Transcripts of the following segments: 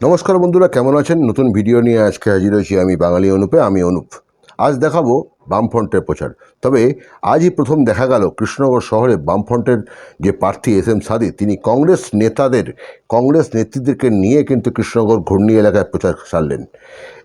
নমস্কার বন্ধুরা, কেমন আছেন? নতুন ভিডিও নিয়ে আজকে হাজির হয়েছি আমি বাঙালি অনুপে, আমি অনুপ। আজ দেখাবো বামফ্রন্টের প্রচার। তবে আজই প্রথম দেখা গেল কৃষ্ণনগর শহরে বামফ্রন্টের যে প্রার্থী এস এম সাদি, তিনি কংগ্রেস নেতাদের, কংগ্রেস নেতৃত্বকে নিয়ে কিন্তু কৃষ্ণনগর ঘূর্ণি এলাকায় প্রচার সারলেন।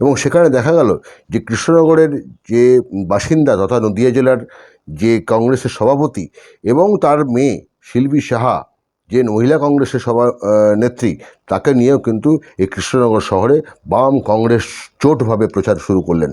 এবং সেখানে দেখা গেল যে কৃষ্ণনগরের যে বাসিন্দা তথা নদিয়া জেলার যে কংগ্রেসের সভাপতি এবং তার মেয়ে শিল্পী সাহা যে মহিলা কংগ্রেসের সভা নেত্রী, তাকে নিয়েও কিন্তু এই কৃষ্ণনগর শহরে বাম কংগ্রেস চোটভাবে প্রচার শুরু করলেন।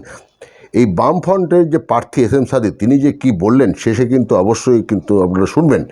এই বাম ফ্রন্টের যে প্রার্থী এস এম সাদি তিনি যে কি বললেন, শেষে কিন্তু অবশ্যই কিন্তু আপনারা শুনবেন।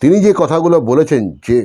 তিনি যে কথাগুলো বলেছেন যে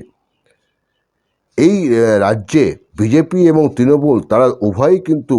এই রাজ্যে বিজেপি এবং তৃণমূল, তারা উভয়ই কিন্তু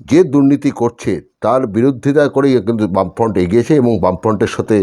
যে দুর্নীতি করছে, তার বিরোধিতা করেই কিন্তু বামফ্রন্ট এগিয়েছে এবং বামফ্রন্টের সাথে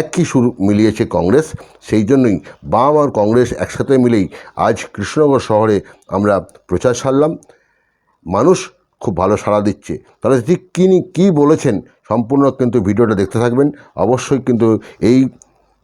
একই সুর মিলিয়েছে কংগ্রেস। সেই জন্যই বাম আর কংগ্রেস একসাথে মিলেই আজ কৃষ্ণনগর শহরে আমরা প্রচার সারলাম। মানুষ খুব ভালো সাড়া দিচ্ছে। তাহলে ঠিক কী কী বলেছেন সম্পূর্ণ কিন্তু ভিডিওটা দেখতে থাকবেন। অবশ্যই কিন্তু এই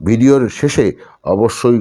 ভিডিওর শেষে অবশ্যই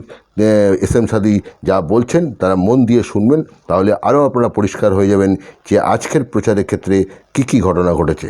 এস এম সাদি যা বলছেন তারা মন দিয়ে শুনবেন, তাহলে আরও আপনারা পরিষ্কার হয়ে যাবেন যে আজকের প্রচারের ক্ষেত্রে কী কী ঘটনা ঘটেছে।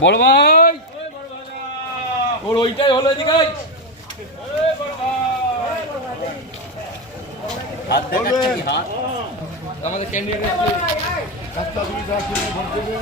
বড় ভাই। ওর ওইটাই হলো এদিকে আমাদের ক্যান্ডিডেট রাস্তা সুবিধার জন্য ভোট দেবে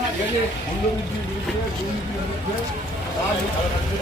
মূল্যবৃদ্ধির বিরুদ্ধে দুর্নীতির বিরুদ্ধে কাজ ও রাজ্যের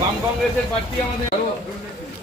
বাম কংগ্রেসের প্রার্থী আমাদের।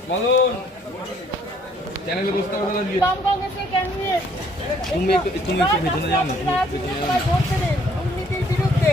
মদন চ্যানেলে বুঝতে পারবে না দিয়ে বাম কংগ্রেসের ক্যান্ডিডেট তুমি তুমি একটু ভেতরে যাও না ভেতরে যাও। না। ভোট দেবেন দুর্নীতির বিরুদ্ধে।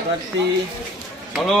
প্রার্থী বলো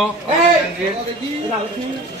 ভারত মালিক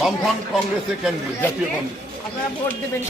বামফ্রন্ট কংগ্রেসের ক্যান্ডিডেট জাতীয় কংগ্রেস। আপনারা ভোট দেবেন।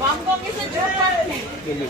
বাম কংগ্রেসের জোট প্রার্থী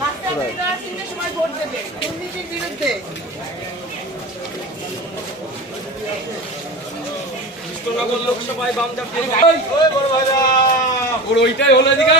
মাস্টার বিদ্যালয় তিনটের সময় ভোট দেবে। দুর্নীতির বিরুদ্ধে। কৃষ্ণনগর লোকসভায় বাম জাতীয় ওর ওইটাই হলো এদিকে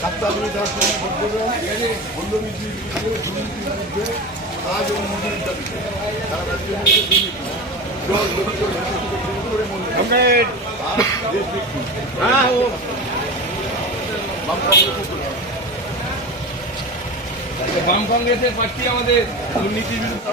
সুবিধার জন্য ভোট দেবে মূল্যবৃদ্ধির বিরুদ্ধে দুর্নীতির বিরুদ্ধে কাজ বাম কংগ্রেসের প্রার্থী আমাদের বিরুদ্ধে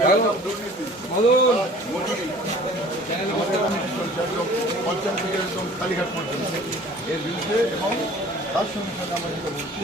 ভালো। দুর্নীতি বলুন মজুরি চ্যানেলে বুঝতে পারবে না। একদম পঞ্চায়েত থেকে একদম কালীঘাট পর্যন্ত এর বিরুদ্ধে এবং তার সঙ্গে সঙ্গে আমরা যেটা বলছি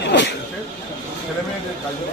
ছেলে মেয়েদের কাজে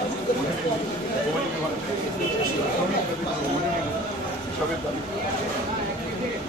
এসবের দাবি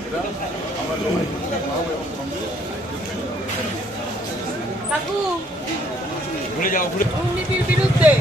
এটা আমরা লড়াই করছি বাম এবং কংগ্রেস ভুলে যাও ভুলে দুর্নীতির বিরুদ্ধে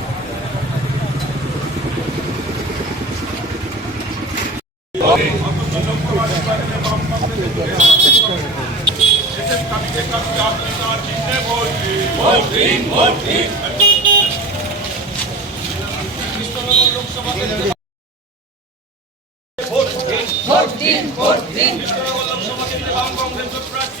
দেশের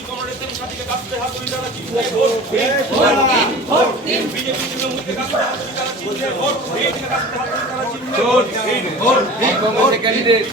কংগ্রেসের ক্যান্ডিডেট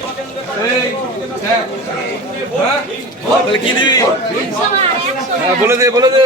এই হ্যাঁ হ্যাঁ তাহলে কি দিবি হ্যাঁ বলে দে বলে দে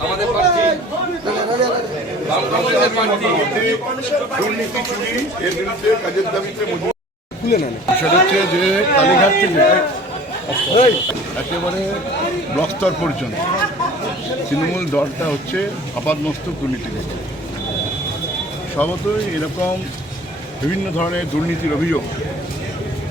আমাদের বাম কংগ্রেসের মজুরি সেটা হচ্ছে যে কালীঘাট থেকে একেবারে ব্লক স্তর পর্যন্ত তৃণমূল দলটা হচ্ছে আপাদমস্তক দুর্নীতিগ্রস্ত স্বভাবতই এরকম বিভিন্ন ধরনের দুর্নীতির অভিযোগ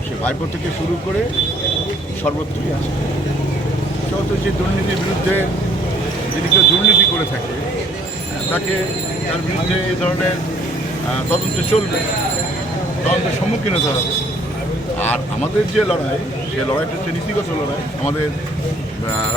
সে ভাইপো থেকে শুরু করে সর্বত্রই আছে। স্বভাবত যে দুর্নীতির বিরুদ্ধে যদি কেউ দুর্নীতি করে থাকে তাকে তার বিরুদ্ধে এই ধরনের তদন্ত চলবে। তদন্তের সম্মুখীন হতে হবে। আর আমাদের যে লড়াই, সে লড়াইটা হচ্ছে নীতিগত লড়াই। আমাদের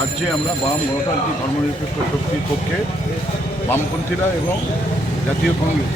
রাজ্যে আমরা বাম গণতান্ত্রিক ধর্মনিরপেক্ষ শক্তির পক্ষে বামপন্থীরা এবং জাতীয় কংগ্রেস,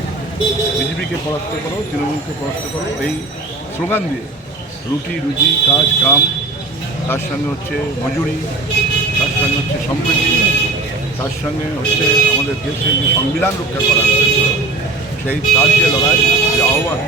বিজেপিকে পরাস্ত করো, তৃণমূলকে পরাস্ত করো, এই স্লোগান দিয়ে রুটি, রুজি, কাজ, কাম, তার সঙ্গে হচ্ছে মজুরি, তার সঙ্গে হচ্ছে সম্প্রীতি, তার সঙ্গে হচ্ছে আমাদের দেশের যে সংবিধান রক্ষা করা সেই তার যে লড়াই, যে আহ্বান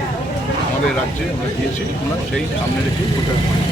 আমাদের রাজ্যে আমরা দিয়েছি আমরা সেই সামনে রেখেই প্রচার করি।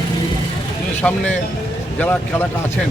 সামনে যারা কারাকা আছেন,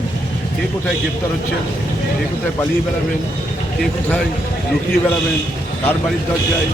কে কোথায় গ্রেপ্তার হচ্ছেন কে কোথায় পালিয়ে বেড়াবেন, কে কোথায় লুকিয়ে বেড়াবেন, কার বাড়ির দরজায়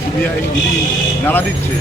সিবিআই, ইডি নাড়া দিচ্ছে,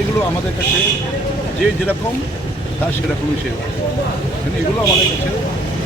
এগুলো আমাদের কাছে যে যেরকম, তার সেরকমই সে কিন্তু এগুলো আমাদের কাছে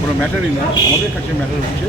কোনো ম্যাটারই না। আমাদের কাছে ম্যাটার হচ্ছে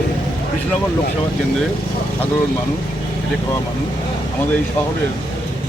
কৃষ্ণনগর লোকসভা কেন্দ্রের সাধারণ মানুষ, খেটে খাওয়া মানুষ। আমাদের এই শহরের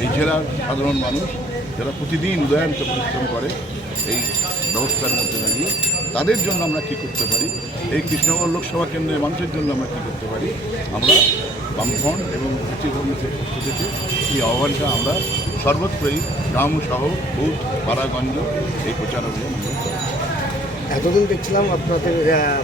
এই জেলার সাধারণ মানুষ যারা প্রতিদিন উদয়ান্ত পরিশ্রম করে এই ব্যবস্থার মধ্যে দাঁড়িয়ে তাদের জন্য আমরা কী করতে পারি এই কৃষ্ণনগর লোকসভা কেন্দ্রের মানুষের জন্য আমরা কী করতে পারি আমরা বামফ্রন্ট এবং কংগ্রেসের পক্ষ থেকে এই আহ্বানটা আমরা সর্বত্রই গ্রাম শহর বুথ, পাড়াগঞ্জ এই প্রচার অভিযান। এতদিন দেখছিলাম আপনাদের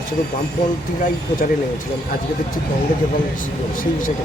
শুধু বামপন্থীরাই প্রচারে নেমেছিলেন আজকে দেখছি কংগ্রেস এবং সেই বিষয়টা?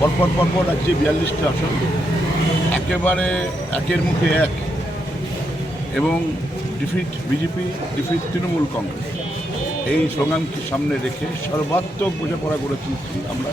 পরপর পরপর রাজ্যে বিয়াল্লিশটা আসন। একেবারে একের মুখে এক। এবং defeat BJP defeat Trinamool Congress. এই স্লোগানকে সামনে রেখে সর্বাত্মক বোঝাপড়া করে তুলছি আমরা।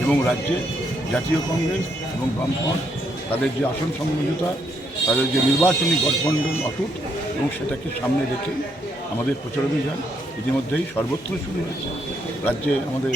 এবং রাজ্যে জাতীয় কংগ্রেস এবং বামফ্রন্ট, তাদের যে আসন সমঝোতা, তাদের যে নির্বাচনী গঠবন্ধন অটুট, এবং সেটাকে সামনে রেখে আমাদের প্রচার অভিযান ইতিমধ্যেই সর্বত্র শুরু হয়েছে। রাজ্যে আমাদের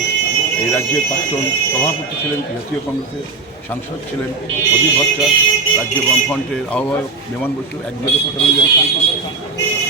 এই রাজ্যের প্রাক্তন সভাপতি ছিলেন জাতীয় কংগ্রেসের সাংসদ ছিলেন প্রদীপ ভট্টাচার্য, রাজ্য বামফ্রন্টের আহ্বায়ক বিমান বসু একযোগে করেছে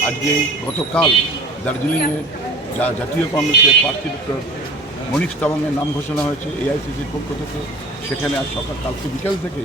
আজকে গতকাল দার্জিলিংয়ে যা জাতীয় কংগ্রেসের প্রার্থী ডক্টর মনীষ তাবাংয়ের নাম ঘোষণা হয়েছে এআইসিসির পক্ষ থেকে। সেখানে আজ সকাল, কালকে বিকেল থেকে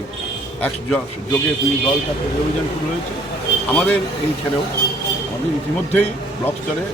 এক যোগে দুই দল তার অভিযান শুরু হয়েছে আমাদের এইখানেও আমাদের ইতিমধ্যেই ব্লক স্তরে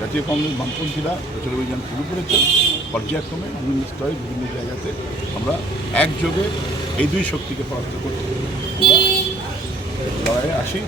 জাতীয় কংগ্রেস বামপন্থীরা প্রচার অভিযান শুরু করেছে পর্যায়ক্রমে বিভিন্ন স্তরে বিভিন্ন জায়গাতে আমরা একযোগে এই দুই শক্তিকে পরাস্ত করতে আমরা লড়াইয়ে আসি।